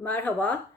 Merhaba.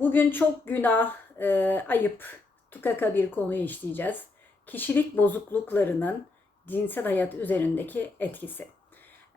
Bugün çok günah, e, ayıp, tukaka bir konuyu işleyeceğiz. Kişilik bozukluklarının cinsel hayat üzerindeki etkisi.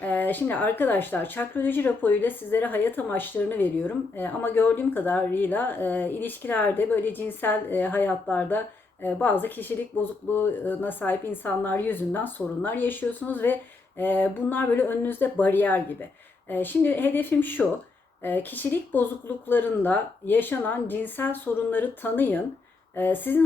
E, şimdi arkadaşlar çakroloji raporuyla sizlere hayat amaçlarını veriyorum. E, ama gördüğüm kadarıyla e, ilişkilerde böyle cinsel e, hayatlarda e, bazı kişilik bozukluğuna sahip insanlar yüzünden sorunlar yaşıyorsunuz ve e, bunlar böyle önünüzde bariyer gibi. E, şimdi hedefim şu. E, kişilik bozukluklarında yaşanan cinsel sorunları tanıyın. E, Sizin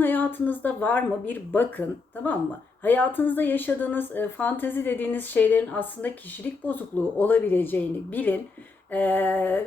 hayatınızda var mı bir bakın tamam mı? Hayatınızda yaşadığınız e, fantezi dediğiniz şeylerin aslında kişilik bozukluğu olabileceğini bilin e,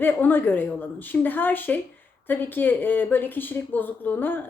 ve ona göre yol alın. Şimdi her şey tabii ki e, böyle kişilik bozukluğuna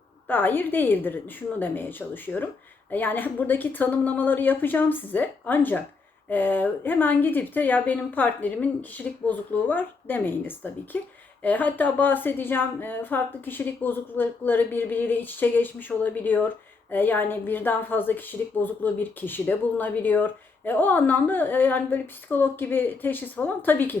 dair değildir. Şunu demeye çalışıyorum. Yani buradaki tanımlamaları yapacağım size ancak e, hemen gidip de ya benim partnerimin kişilik bozukluğu var demeyiniz tabii ki. E, hatta bahsedeceğim e, farklı kişilik bozuklukları birbiriyle iç içe geçmiş olabiliyor. E, yani birden fazla kişilik bozukluğu bir kişide bulunabiliyor. E, o anlamda e, yani böyle psikolog gibi teşhis falan tabii ki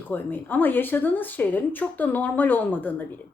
koymayın. Ama yaşadığınız şeylerin çok da normal olmadığını bilin.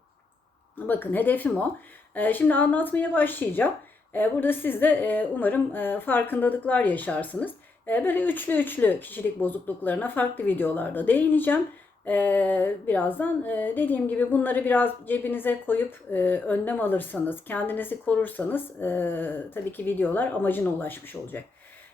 Bakın hedefim o. E, şimdi anlatmaya başlayacağım. E, burada siz de e, umarım e, farkındalıklar yaşarsınız. E, böyle üçlü üçlü kişilik bozukluklarına farklı videolarda değineceğim. E, birazdan e, dediğim gibi bunları biraz cebinize koyup e, önlem alırsanız, kendinizi korursanız e, tabii ki videolar amacına ulaşmış olacak.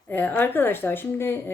E, arkadaşlar şimdi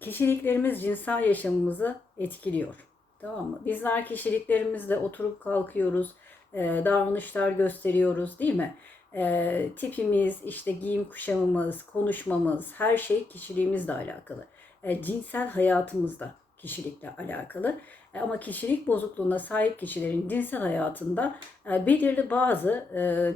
kişiliklerimiz cinsel yaşamımızı etkiliyor. Tamam mı? Bizler kişiliklerimizle oturup kalkıyoruz, davranışlar gösteriyoruz değil mi? E, tipimiz, işte giyim kuşamımız, konuşmamız, her şey kişiliğimizle alakalı. E, cinsel hayatımızda kişilikle alakalı. E, ama kişilik bozukluğuna sahip kişilerin cinsel hayatında e, belirli bazı e,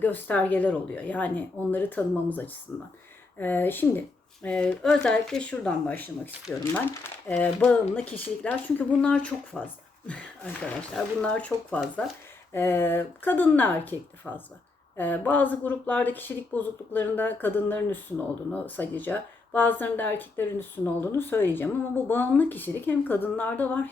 göstergeler oluyor. Yani onları tanımamız açısından. E, şimdi e, özellikle şuradan başlamak istiyorum ben. E, bağımlı kişilikler çünkü bunlar çok fazla. Arkadaşlar bunlar çok fazla. E, kadınla erkekli fazla. E, bazı gruplarda kişilik bozukluklarında kadınların üstün olduğunu sayıca, bazılarında erkeklerin üstün olduğunu söyleyeceğim. Ama bu bağımlı kişilik hem kadınlarda var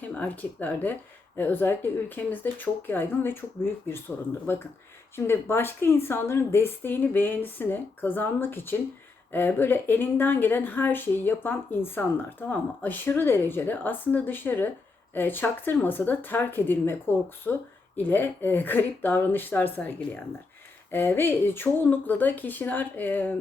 hem erkeklerde. E, özellikle ülkemizde çok yaygın ve çok büyük bir sorundur. Bakın şimdi başka insanların desteğini, beğenisini kazanmak için e, böyle elinden gelen her şeyi yapan insanlar tamam mı? Aşırı derecede aslında dışarı e, çaktırmasa da terk edilme korkusu ile garip davranışlar sergileyenler. E, ve çoğunlukla da kişiler e,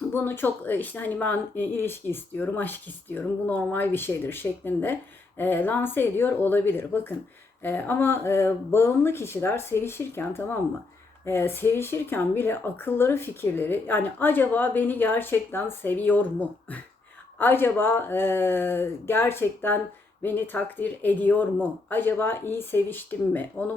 bunu çok e, işte hani ben e, ilişki istiyorum, aşk istiyorum, bu normal bir şeydir şeklinde e, lanse ediyor olabilir. Bakın e, ama e, bağımlı kişiler sevişirken tamam mı? E, sevişirken bile akılları, fikirleri yani acaba beni gerçekten seviyor mu? acaba e, gerçekten beni takdir ediyor mu? Acaba iyi seviştim mi? Onu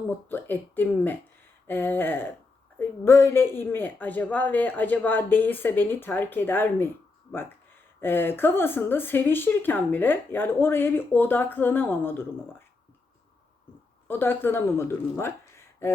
mutlu ettim mi? E, böyle mi acaba ve acaba değilse beni terk eder mi? Bak e, kafasında sevişirken bile yani oraya bir odaklanamama durumu var. Odaklanamama durumu var. E,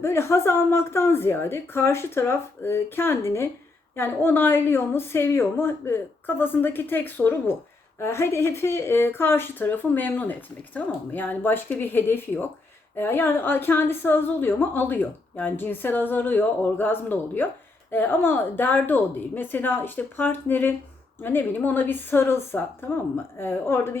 böyle haz almaktan ziyade karşı taraf e, kendini yani onaylıyor mu, seviyor mu? E, kafasındaki tek soru bu. E, hedefi e, karşı tarafı memnun etmek tamam mı? Yani başka bir hedefi yok. E, yani kendisi haz oluyor mu? Alıyor. Yani cinsel haz alıyor, orgazm da oluyor. E, ama derdi o değil. Mesela işte partneri ne bileyim ona bir sarılsa tamam mı? E, orada bir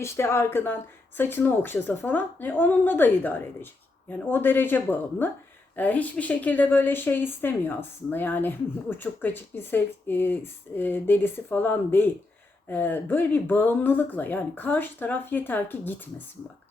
işte arkadan saçını okşasa falan e, onunla da idare edecek. Yani o derece bağımlı. Hiçbir şekilde böyle şey istemiyor aslında. Yani uçuk kaçık bir sev, e, e, delisi falan değil. Böyle bir bağımlılıkla yani karşı taraf yeter ki gitmesin bak.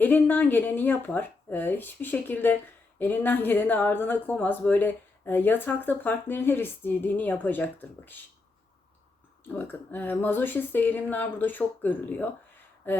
Elinden geleni yapar. E, hiçbir şekilde elinden geleni ardına koymaz. Böyle e, yatakta partnerin her istediğini yapacaktır bu kişi. Bakın e, mazoşist eğilimler burada çok görülüyor. E,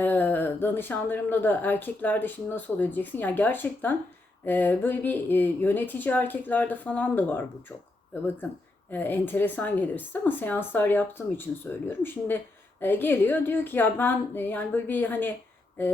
danışanlarımda da erkeklerde şimdi nasıl oluyor diyeceksin. Ya gerçekten e, böyle bir e, yönetici erkeklerde falan da var bu çok. E, bakın e, enteresan gelir size ama seanslar yaptığım için söylüyorum. Şimdi e, geliyor diyor ki ya ben e, yani böyle bir hani e,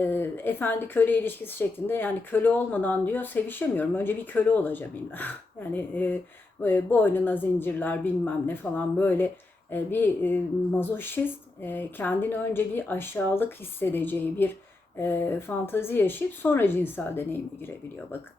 efendi köle ilişkisi şeklinde yani köle olmadan diyor sevişemiyorum. Önce bir köle olacağım illa. yani e, e, boynuna zincirler bilmem ne falan böyle e, bir e, mazoşist e, kendini önce bir aşağılık hissedeceği bir e, fantazi yaşayıp sonra cinsel deneyime girebiliyor bakın.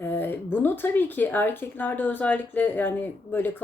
E, bunu tabii ki erkeklerde özellikle yani böyle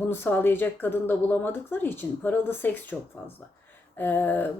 bunu sağlayacak kadın da bulamadıkları için paralı seks çok fazla. E,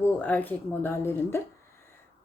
bu erkek modellerinde.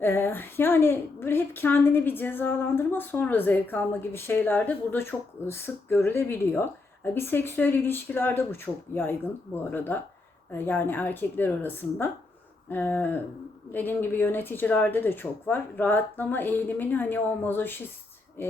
E, yani hep kendini bir cezalandırma sonra zevk alma gibi şeylerde burada çok sık görülebiliyor. E, Biseksüel ilişkilerde bu çok yaygın bu arada. E, Yani erkekler arasında. E, Dediğim gibi yöneticilerde de çok var. Rahatlama eğilimini hani o mazoşist e,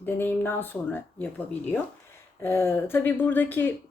deneyimden sonra yapabiliyor. E, tabii buradaki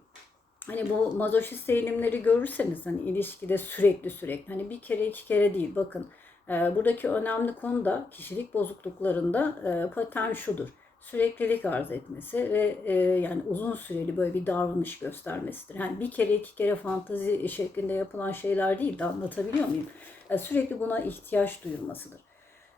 hani bu mazoşist eğilimleri görürseniz hani ilişkide sürekli sürekli hani bir kere iki kere değil bakın e, buradaki önemli konu da kişilik bozukluklarında e, patern şudur. Süreklilik arz etmesi ve e, yani uzun süreli böyle bir davranış göstermesidir. Yani bir kere iki kere fantazi şeklinde yapılan şeyler değil de anlatabiliyor muyum? E, sürekli buna ihtiyaç duyulmasıdır.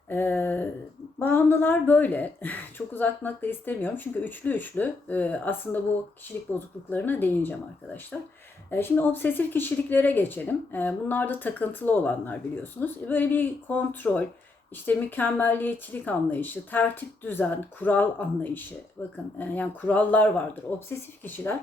Ee, bağımlılar böyle. Çok uzatmak da istemiyorum. Çünkü üçlü üçlü e, aslında bu kişilik bozukluklarına değineceğim arkadaşlar. E, şimdi obsesif kişiliklere geçelim. E, bunlar da takıntılı olanlar biliyorsunuz. E, Böyle bir kontrol, işte mükemmelliyetçilik anlayışı, tertip düzen, kural anlayışı. Bakın yani kurallar vardır. Obsesif kişiler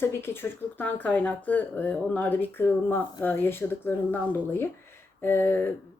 tabii ki çocukluktan kaynaklı onlarda bir kırılma yaşadıklarından dolayı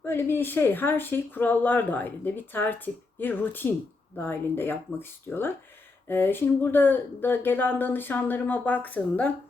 böyle bir şey, her şeyi kurallar dahilinde, bir tertip, bir rutin dahilinde yapmak istiyorlar. Şimdi burada da gelen danışanlarıma baktığımda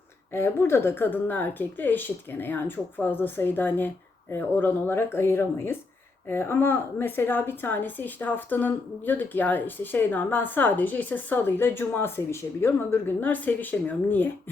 burada da kadınla erkekle eşit gene. Yani çok fazla sayıda hani e, oran olarak ayıramayız. E, ama mesela bir tanesi işte haftanın diyorduk ya işte şeyden ben sadece işte salıyla cuma sevişebiliyorum. Öbür günler sevişemiyorum. Niye?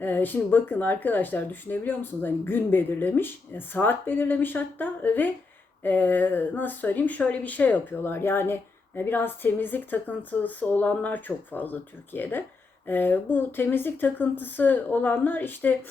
Ee, Şimdi bakın arkadaşlar düşünebiliyor musunuz? Hani gün belirlemiş, e, saat belirlemiş hatta ve e, nasıl söyleyeyim şöyle bir şey yapıyorlar. Yani biraz temizlik takıntısı olanlar çok fazla Türkiye'de. E, Bu temizlik takıntısı olanlar işte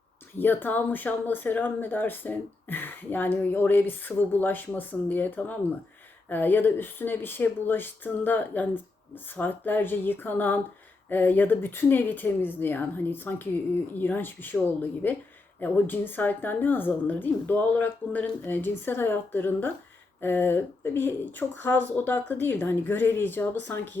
yatağa muşamba seram mı dersin? Yani oraya bir sıvı bulaşmasın diye tamam mı? E, Ya da üstüne bir şey bulaştığında yani saatlerce yıkanan e, ya da bütün evi temizleyen hani sanki e, iğrenç bir şey oldu gibi e, o cinsellikten ne azalınır değil mi? Doğal olarak bunların e, cinsel hayatlarında e, bir çok haz odaklı değildi. Hani görev icabı sanki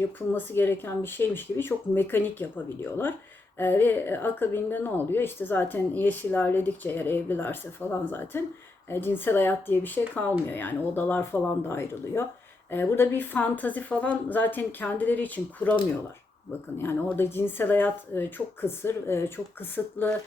yapılması gereken bir şeymiş gibi çok mekanik yapabiliyorlar. E, ve e, akabinde ne oluyor? İşte zaten yaş ilerledikçe eğer evlilerse falan zaten e, cinsel hayat diye bir şey kalmıyor. Yani odalar falan da ayrılıyor. E, burada bir fantazi falan zaten kendileri için kuramıyorlar. Bakın yani orada cinsel hayat e, çok kısır, e, çok kısıtlı.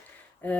E,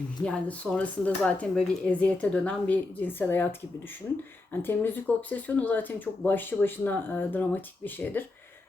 yani sonrasında zaten böyle bir eziyete dönen bir cinsel hayat gibi düşünün. Yani temizlik obsesyonu zaten çok başlı başına e, dramatik bir şeydir.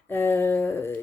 E,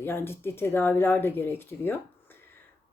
yani ciddi tedaviler de gerektiriyor.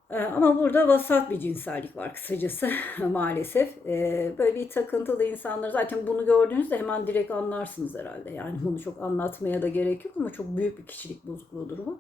E, Ama burada vasat bir cinsellik var kısacası maalesef. E, Böyle bir takıntılı insanlar zaten bunu gördüğünüzde hemen direkt anlarsınız herhalde. Yani bunu çok anlatmaya da gerek yok ama çok büyük bir kişilik bozukluğu durumu.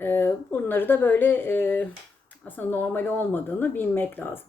E, Bunları da böyle e, aslında normal olmadığını bilmek lazım.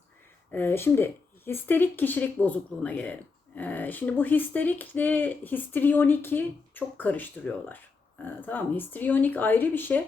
E, Şimdi histerik kişilik bozukluğuna gelelim. E, Şimdi bu histerikle histriyoniki çok karıştırıyorlar. E, Tamam mı? Histriyonik ayrı bir şey.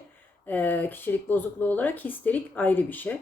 Kişilik bozukluğu olarak histerik ayrı bir şey.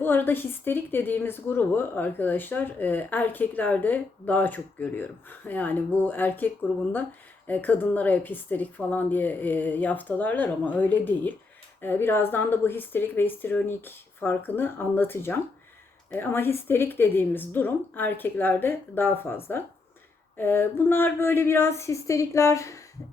Bu arada histerik dediğimiz grubu arkadaşlar e, erkeklerde daha çok görüyorum. Yani bu erkek grubunda e, kadınlara hep histerik falan diye e, yaftalarlar ama öyle değil. E, Birazdan da bu histerik ve histriyonik farkını anlatacağım. E, Ama histerik dediğimiz durum erkeklerde daha fazla. E, Bunlar böyle biraz histerikler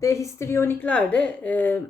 de histriyonikler de e,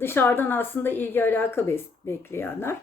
dışarıdan aslında ilgi alaka bekleyenler.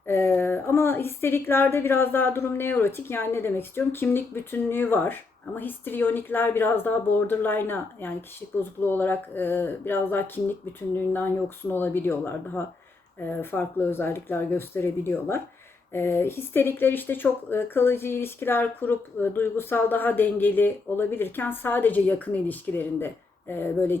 Ee, ama histeriklerde biraz daha durum nevrotik yani ne demek istiyorum? Kimlik bütünlüğü var. Ama histriyonikler biraz daha borderline'a yani kişilik bozukluğu olarak e, biraz daha kimlik bütünlüğünden yoksun olabiliyorlar. Daha e, farklı özellikler gösterebiliyorlar. E, histerikler işte çok e, kalıcı ilişkiler kurup e, duygusal daha dengeli olabilirken sadece yakın ilişkilerinde e, böyle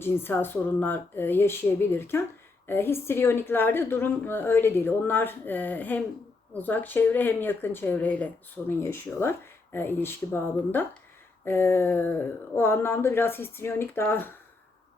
cinsel sorunlar e, yaşayabilirken e, histriyoniklerde durum e, öyle değil. Onlar e, hem uzak çevre hem yakın çevreyle sorun yaşıyorlar e, ilişki babında. E, o anlamda biraz histriyonik daha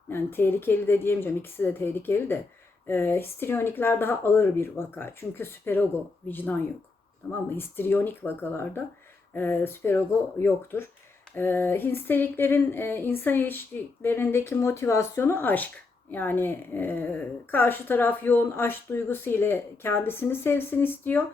yani tehlikeli de diyemeyeceğim. İkisi de tehlikeli de. E, histriyonikler daha ağır bir vaka. Çünkü süperogo, vicdan yok. Tamam mı? Histriyonik vakalarda e, süperogo yoktur. E, histeriklerin e, insan ilişkilerindeki motivasyonu aşk. Yani e, karşı taraf yoğun aşk duygusu ile kendisini sevsin istiyor.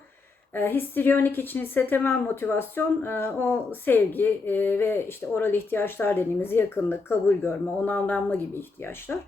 E, histriyonik için ise temel motivasyon e, o sevgi e, ve işte oral ihtiyaçlar dediğimiz yakınlık, kabul görme, onamlanma gibi ihtiyaçlar.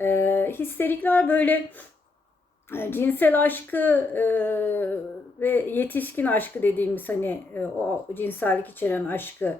E, histerikler böyle e, cinsel aşkı ve yetişkin aşkı dediğimiz hani o cinsellik içeren aşkı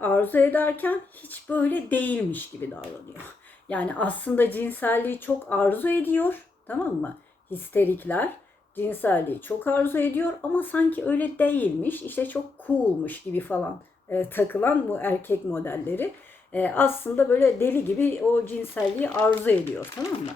arzu ederken hiç böyle değilmiş gibi davranıyor. Yani aslında cinselliği çok arzu ediyor, tamam mı? Histerikler cinselliği çok arzu ediyor ama sanki öyle değilmiş, işte çok coolmuş gibi falan e, takılan bu erkek modelleri e, aslında böyle deli gibi o cinselliği arzu ediyor, tamam mı?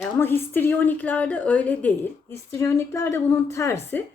E, ama histriyoniklerde öyle değil. Histriyoniklerde bunun tersi.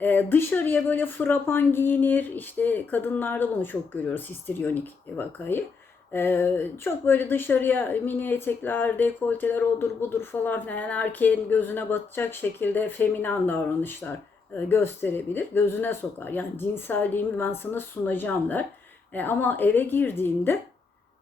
E, dışarıya böyle frapan giyinir. İşte kadınlarda bunu çok görüyoruz histriyonik vakayı. E, çok böyle dışarıya mini etekler, dekolteler odur budur falan filan. Yani erkeğin gözüne batacak şekilde feminen davranışlar e, gösterebilir. Gözüne sokar. Yani cinselliğimi ben sana sunacağım der. E, ama eve girdiğinde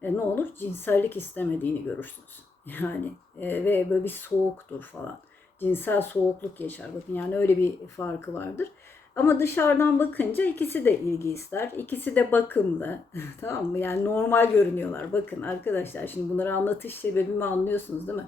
e, ne olur? Cinsellik istemediğini görürsünüz. Yani ve böyle bir soğuktur falan. Cinsel soğukluk yaşar. Bakın yani öyle bir farkı vardır. Ama dışarıdan bakınca ikisi de ilgi ister. İkisi de bakımlı. tamam mı? Yani normal görünüyorlar. Bakın arkadaşlar şimdi bunları anlatış sebebimi anlıyorsunuz değil mi?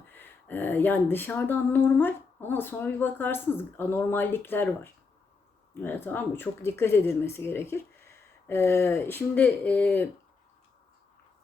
Ee, yani dışarıdan normal ama sonra bir bakarsınız anormallikler var. Evet, tamam mı? Çok dikkat edilmesi gerekir. Ee, şimdi e,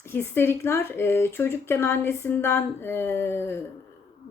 histerikler e, çocukken annesinden e,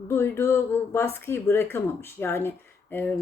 duyduğu bu baskıyı bırakamamış. Yani e,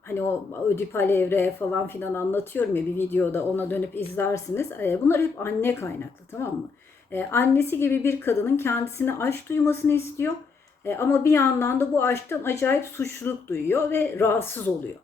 hani o ödipal evre falan filan anlatıyorum ya bir videoda ona dönüp izlersiniz. E, bunlar hep anne kaynaklı tamam mı? E, annesi gibi bir kadının kendisine aşk duymasını istiyor. E, ama bir yandan da bu aşktan acayip suçluluk duyuyor ve rahatsız oluyor.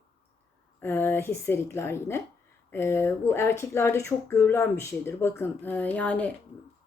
Histerikler yine. Bu erkeklerde çok görülen bir şeydir. Bakın e, yani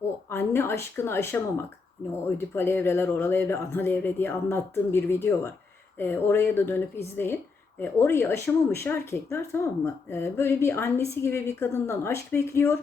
o anne aşkını aşamamak. Yani o ödipal evreler, oral evre, anal evre diye anlattığım bir video var. Oraya da dönüp izleyin. E, orayı aşamamış erkekler tamam mı? E, böyle bir annesi gibi bir kadından aşk bekliyor.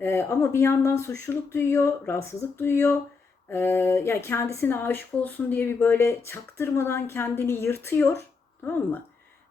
E, ama bir yandan suçluluk duyuyor, rahatsızlık duyuyor. E, yani kendisine aşık olsun diye bir böyle çaktırmadan kendini yırtıyor. Tamam mı?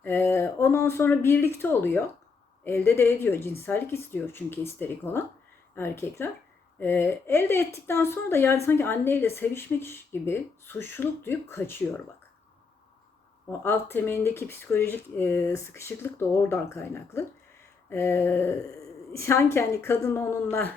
E, ondan sonra birlikte oluyor. Elde de ediyor. Cinsellik istiyor çünkü isterik olan erkekler. E, elde ettikten sonra da yani sanki anneyle sevişmek gibi suçluluk duyup kaçıyor bak. O alt temelindeki psikolojik e, sıkışıklık da oradan kaynaklı. E, sanki hani kadın onunla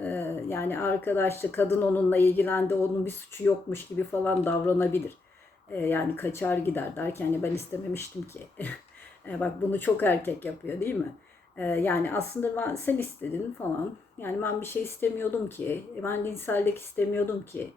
e, yani arkadaşça kadın onunla ilgilendi onun bir suçu yokmuş gibi falan davranabilir. E, yani kaçar gider derken hani ben istememiştim ki. e, bak bunu çok erkek yapıyor değil mi? E, yani aslında ben, sen istedin falan. Yani ben bir şey istemiyordum ki. Ben cinsellik istemiyordum ki.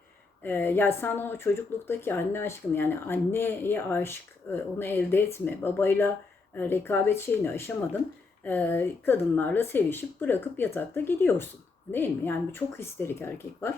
Ee, ya sen o çocukluktaki anne aşkını yani anneye aşık e, onu elde etme, babayla e, rekabet şeyini aşamadın. E, kadınlarla sevişip bırakıp yatakta gidiyorsun. Değil mi? Yani çok histerik erkek var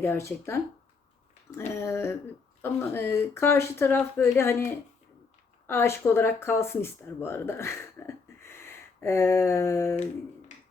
gerçekten. Ama karşı taraf böyle hani aşık olarak kalsın ister bu arada.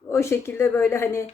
o şekilde böyle hani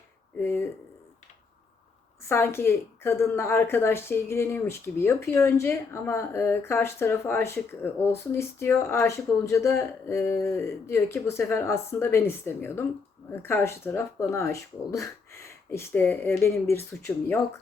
sanki kadınla arkadaşça ilgileniyormuş gibi yapıyor önce ama e, karşı tarafa aşık e, olsun istiyor. Aşık olunca da e, diyor ki bu sefer aslında ben istemiyordum. E, karşı taraf bana aşık oldu. işte e, benim bir suçum yok.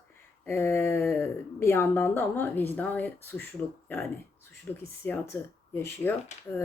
E, bir yandan da ama vicdan ve suçluluk yani suçluluk hissiyatı yaşıyor. E,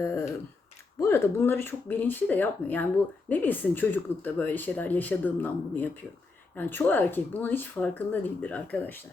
bu arada bunları çok bilinçli de yapmıyor. Yani bu ne bilsin çocuklukta böyle şeyler yaşadığımdan bunu yapıyorum. Yani çoğu erkek bunun hiç farkında değildir arkadaşlar.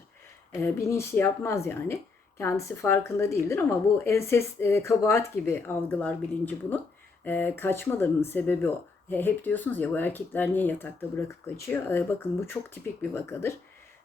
E, bilinçli yapmaz yani. Kendisi farkında değildir ama bu enses e, kabahat gibi algılar bilinci bunu. E, kaçmalarının sebebi o. E, hep diyorsunuz ya bu erkekler niye yatakta bırakıp kaçıyor? E, bakın bu çok tipik bir vakadır.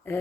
E,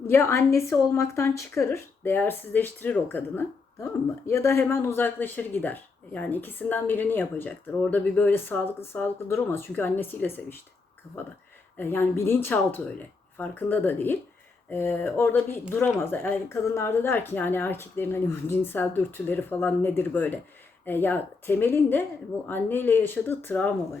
ya annesi olmaktan çıkarır, değersizleştirir o kadını. Tamam mı? Ya da hemen uzaklaşır gider. Yani ikisinden birini yapacaktır. Orada bir böyle sağlıklı sağlıklı duramaz. Çünkü annesiyle sevişti kafada. E, yani bilinçaltı öyle. Farkında da değil. Ee, orada bir duramaz. Yani kadınlarda der ki yani erkeklerin hani cinsel dürtüleri falan nedir böyle. Ee, ya temelinde bu anneyle yaşadığı travma var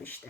işte.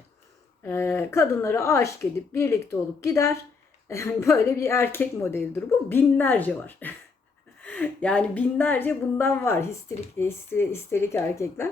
E, kadınları aşık edip birlikte olup gider. Böyle bir erkek modelidir bu. Binlerce var. yani binlerce bundan var histerik, histerik, erkekler.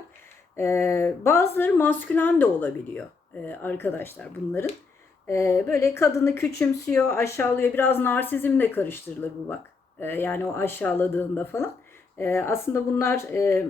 E, bazıları maskülen de olabiliyor e, arkadaşlar bunların. E, böyle kadını küçümsüyor, aşağılıyor. Biraz narsizmle karıştırılır bu bak. E, yani o aşağıladığında falan. E, aslında bunlar e,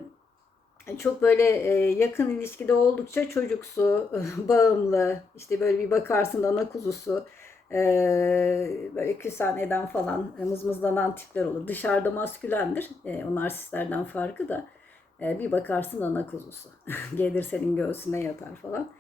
çok böyle e, yakın ilişkide oldukça çocuksu, bağımlı, işte böyle bir bakarsın ana kuzusu, e, böyle küsen eden falan, mızmızlanan tipler olur. Dışarıda maskülendir. E, o narsistlerden farkı da e, bir bakarsın ana kuzusu. Gelir senin göğsüne yatar falan.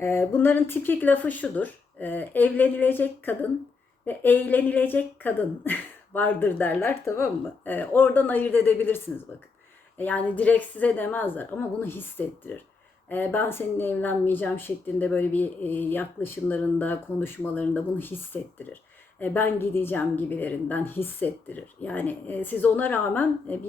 E, bunların tipik lafı şudur. E, evlenilecek kadın ve eğlenilecek kadın vardır derler tamam mı? E, oradan ayırt edebilirsiniz bakın. E, yani direkt size demezler ama bunu hissettirir. E, ben seninle evlenmeyeceğim şeklinde böyle bir e, yaklaşımlarında, konuşmalarında bunu hissettirir. E, ben gideceğim gibilerinden hissettirir. Yani e, siz ona rağmen e, bir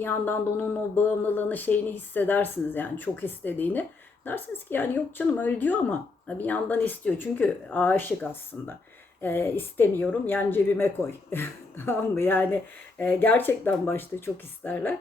yandan da onun o bağımlılığını şeyini hissedersiniz yani çok istediğini. Dersiniz ki yani yok canım öyle diyor ama bir yandan istiyor çünkü aşık aslında. E, istemiyorum yan cebime koy. tamam mı? Yani e, gerçekten başta çok isterler.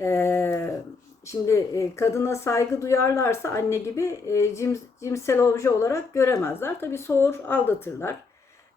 E, şimdi e, kadına saygı duyarlarsa anne gibi e, cim, cimsel obje olarak göremezler. Tabii soğur aldatırlar.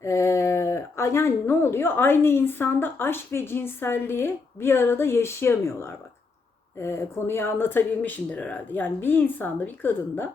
E, yani ne oluyor? Aynı insanda aşk ve cinselliği bir arada yaşayamıyorlar bak. E, konuyu anlatabilmişimdir herhalde. Yani bir insanda bir kadında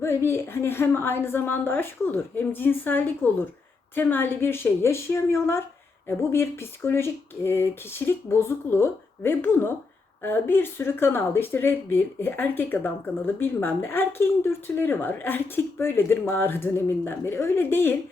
böyle bir hani hem aynı zamanda aşk olur hem cinsellik olur. Temelli bir şey yaşayamıyorlar. E, bu bir psikolojik e, kişilik bozukluğu ve bunu e, bir sürü kanalda işte Red Pill, erkek adam kanalı bilmem ne erkeğin dürtüleri var. Erkek böyledir mağara döneminden beri. Öyle değil.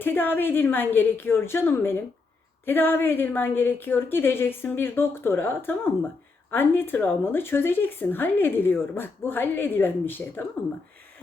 Tedavi edilmen gerekiyor canım benim. Tedavi edilmen gerekiyor. Gideceksin bir doktora tamam mı? Anne travmanı çözeceksin. Hallediliyor. Bak bu halledilen bir şey tamam mı?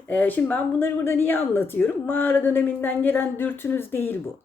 E, şimdi ben bunları burada niye anlatıyorum? Mağara döneminden gelen dürtünüz değil bu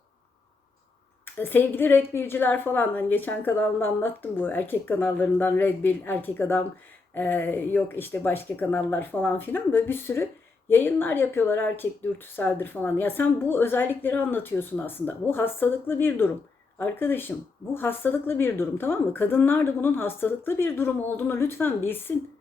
sevgili Red Bill'ciler falan hani geçen kanalımda anlattım bu erkek kanallarından Red Bill, erkek adam e, yok işte başka kanallar falan filan böyle bir sürü yayınlar yapıyorlar erkek dürtüseldir falan. Ya sen bu özellikleri anlatıyorsun aslında. Bu hastalıklı bir durum. Arkadaşım bu hastalıklı bir durum tamam mı? Kadınlar da bunun hastalıklı bir durum olduğunu lütfen bilsin.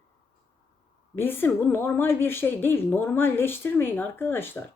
Bilsin bu normal bir şey değil. Normalleştirmeyin arkadaşlar.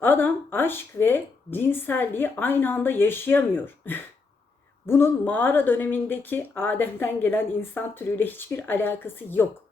Adam aşk ve cinselliği aynı anda yaşayamıyor. Bunun mağara dönemindeki Adem'den gelen insan türüyle hiçbir alakası yok.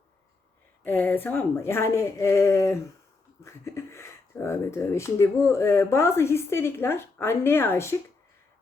Ee, tamam mı? Yani e, tövbe tövbe. Şimdi bu e, bazı histerikler anneye aşık.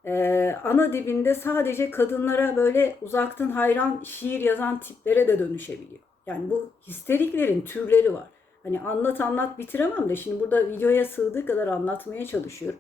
E, ana dibinde sadece kadınlara böyle uzaktan hayran şiir yazan tiplere de dönüşebiliyor. Yani bu histeriklerin türleri var. Hani anlat anlat bitiremem de şimdi burada videoya sığdığı kadar anlatmaya çalışıyorum.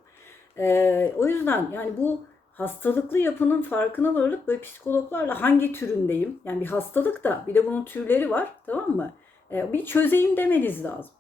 Ee, o yüzden yani bu hastalıklı yapının farkına varılıp böyle psikologlarla hangi türündeyim? Yani bir hastalık da bir de bunun türleri var tamam mı? Ee, bir çözeyim demeniz lazım.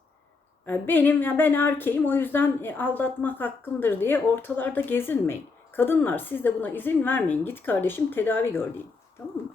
Benim yani ben erkeğim o yüzden e, aldatmak hakkımdır diye ortalarda gezinmeyin. Kadınlar siz de buna izin vermeyin. Git kardeşim tedavi gör deyin. Tamam mı?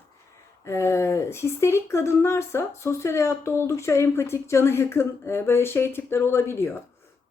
E, histerik kadınlarsa sosyal hayatta oldukça empatik, cana yakın e, böyle şey tipler olabiliyor.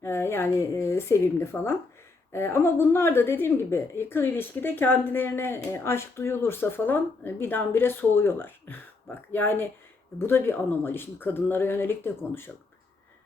E, yani e, sevimli falan. E, ama bunlar da dediğim gibi yakın ilişkide kendilerine e, aşk duyulursa falan e, birdenbire soğuyorlar. Bak yani bu da bir anomali. Şimdi kadınlara yönelik de konuşalım.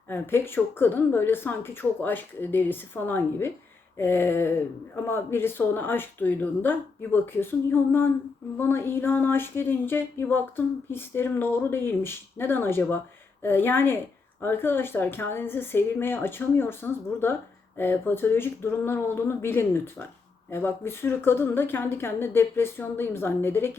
Yani pek çok kadın böyle sanki çok aşk delisi falan gibi ee, ama birisi ona aşk duyduğunda bir bakıyorsun yo ben bana ilan aşk edince bir baktım hislerim doğru değilmiş. Neden acaba? Ee, yani arkadaşlar kendinizi sevilmeye açamıyorsanız burada e, patolojik durumlar olduğunu bilin lütfen. E, bak bir sürü kadın da kendi kendine depresyondayım zannederek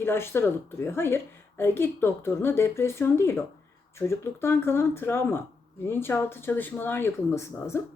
ilaçlar alıp duruyor. Hayır e, git doktoruna depresyon değil o. Çocukluktan kalan travma. Bilinçaltı çalışmalar yapılması lazım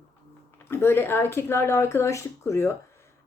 böyle erkeklerle arkadaşlık kuruyor.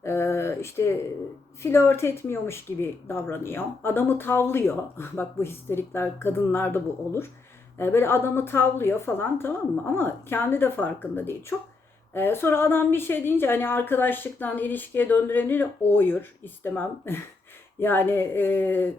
Ee, işte flört etmiyormuş gibi davranıyor. Adamı tavlıyor. Bak bu histerikler kadınlarda bu olur. Ee, böyle adamı tavlıyor falan tamam mı? Ama kendi de farkında değil çok. Ee, sonra adam bir şey deyince hani arkadaşlıktan ilişkiye döndürenleri oyur istemem. yani e,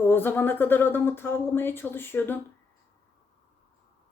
o zamana kadar adamı tavlamaya çalışıyordun.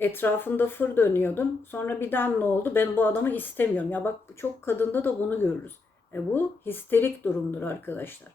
Etrafında fır dönüyordun. Sonra birden ne oldu? Ben bu adamı istemiyorum. Ya bak çok kadında da bunu görürüz. E bu histerik durumdur arkadaşlar.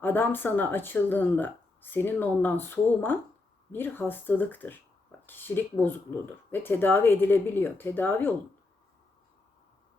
Adam sana açıldığında senin ondan soğuman bir hastalıktır. Bak, kişilik bozukluğudur ve tedavi edilebiliyor. Tedavi olun.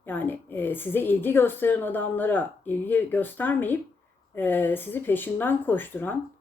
Yani e, size ilgi gösteren adamlara ilgi göstermeyip e, sizi peşinden koşturan,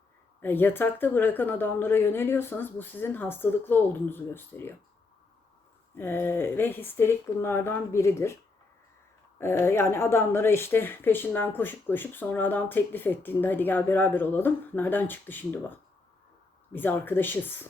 yatakta bırakan adamlara yöneliyorsanız bu sizin hastalıklı olduğunuzu gösteriyor. E, ve histerik bunlardan biridir. E, yani adamlara işte peşinden koşup koşup sonra adam teklif ettiğinde hadi gel beraber olalım. Nereden çıktı şimdi bu? Biz arkadaşız.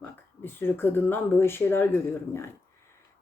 Bak bir sürü kadından böyle şeyler görüyorum yani.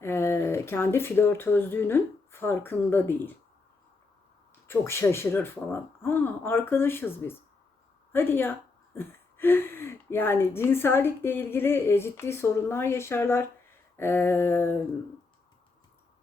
E, kendi flörtözlüğünün farkında değil. Çok şaşırır falan. Aa arkadaşız biz. Hadi ya. yani cinsellikle ilgili e, ciddi sorunlar yaşarlar. Ee,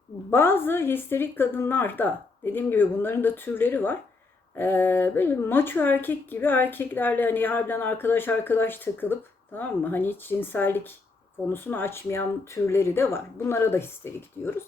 bazı histerik kadınlar da dediğim gibi bunların da türleri var. Ee, böyle maço erkek gibi erkeklerle hani harbiden arkadaş arkadaş takılıp tamam mı? Hani hiç cinsellik konusunu açmayan türleri de var. Bunlara da histerik diyoruz.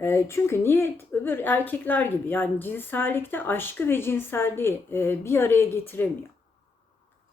Ee, çünkü niye öbür erkekler gibi yani cinsellikte aşkı ve cinselliği e, bir araya getiremiyor.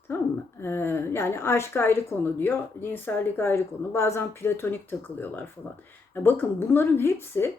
Tamam mı? Ee, yani aşk ayrı konu diyor, cinsellik ayrı konu. Bazen platonik takılıyorlar falan. Ya bakın bunların hepsi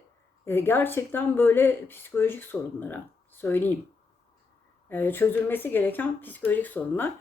e, gerçekten böyle psikolojik sorunlara söyleyeyim. E, çözülmesi gereken psikolojik sorunlar.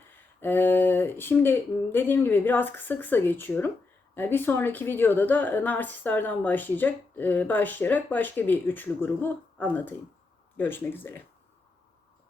E, şimdi dediğim gibi biraz kısa kısa geçiyorum. E, bir sonraki videoda da e, narsistlerden başlayacak, e, başlayarak başka bir üçlü grubu anlatayım. Görüşmek üzere.